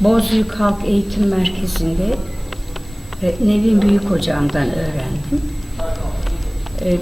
Bozüyük Halk Eğitim Merkezi'nde e, Nevin Büyük Hocam'dan öğrendim. E,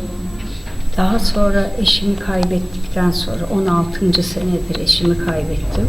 Daha sonra eşimi kaybettikten sonra 16. senedir eşimi kaybettim.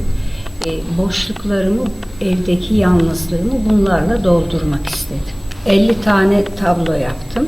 E, Boşluklarımı, evdeki yalnızlığımı bunlarla doldurmak istedim. 50 tane tablo yaptım.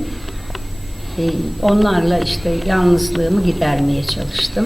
Onlarla işte yalnızlığımı gidermeye çalıştım.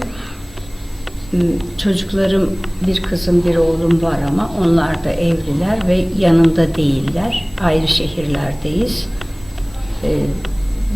Hmm, Çocuklarım, bir kızım bir oğlum var ama onlar da evliler ve yanında değiller. Ayrı şehirlerdeyiz. Ee,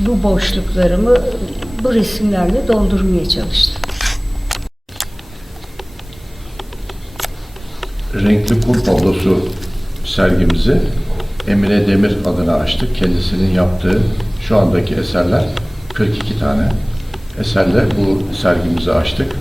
bu boşluklarımı bu resimlerle doldurmaya çalıştım. Renkli Kul tablosu sergimizi Emine Demir adına açtık. Kendisinin yaptığı şu andaki eserler 42 tane eserle bu sergimizi açtık.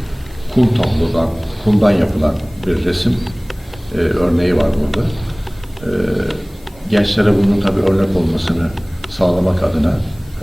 Kul tablodan, kumdan yapılan bir resim e, örneği var burada. E, gençlere bunun tabii örnek olmasını sağlamak adına,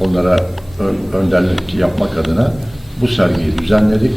onlara ön- önderlik yapmak adına bu sergiyi düzenledik.